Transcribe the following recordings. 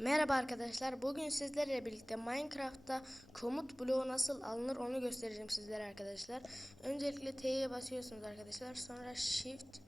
Merhaba arkadaşlar. Bugün sizlerle birlikte Minecraft'ta komut bloğu nasıl alınır onu göstereceğim sizlere arkadaşlar. Öncelikle T'ye basıyorsunuz arkadaşlar. Sonra Shift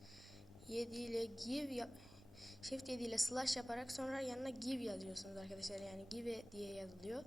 7 ile give Shift 7 ile slash yaparak sonra yanına give yazıyorsunuz arkadaşlar. Yani give diye yazılıyor.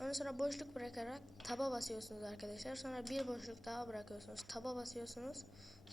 Ondan sonra boşluk bırakarak taba basıyorsunuz arkadaşlar. Sonra bir boşluk daha bırakıyorsunuz. Taba basıyorsunuz.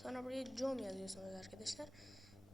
Sonra buraya com yazıyorsunuz arkadaşlar.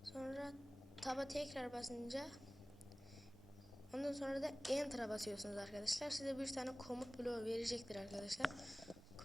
Sonra taba tekrar basınca Ondan sonra da Enter'a basıyorsunuz arkadaşlar. Size bir tane komut bloğu verecektir arkadaşlar.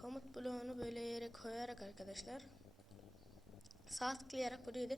Komut bloğunu böyle yere koyarak arkadaşlar. Sağ tıklayarak buraya da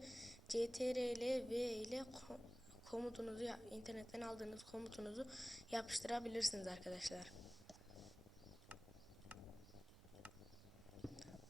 CTRL V ile ko- komutunuzu internetten aldığınız komutunuzu yapıştırabilirsiniz arkadaşlar.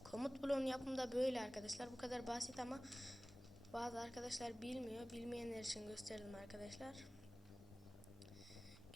Komut bloğunun yapımı da böyle arkadaşlar. Bu kadar basit ama bazı arkadaşlar bilmiyor. Bilmeyenler için gösterdim arkadaşlar.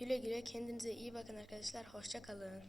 Güle güle kendinize iyi bakın arkadaşlar. Hoşça kalın.